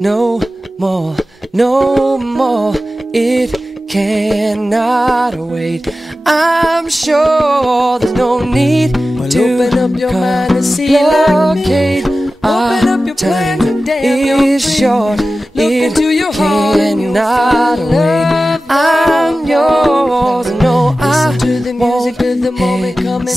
no more, no more. It cannot wait. I'm sure there's no need well, to open up your mind and see like me. Open up your time and is short. Look it into your heart cannot wait. I'm yours. No, I to the music of the moment. Come and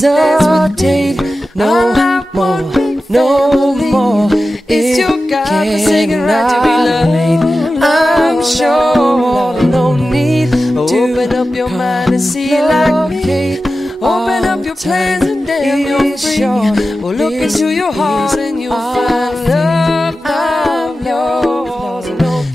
dance with me. No more, no more. It's your God-forsaken right to be loved. I'm sure no need to open up your mind and see like me. Open up your plans and damn you're free. Well, look into your heart and you'll find love. I'm yours.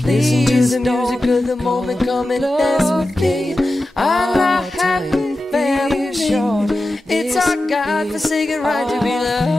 Listen to the music of the moment. Come and dance with me. I'm happy family. It's our God-forsaken right to be loved.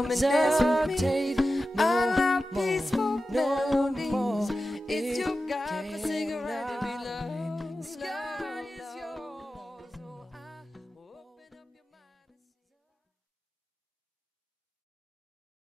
Come and dance with me.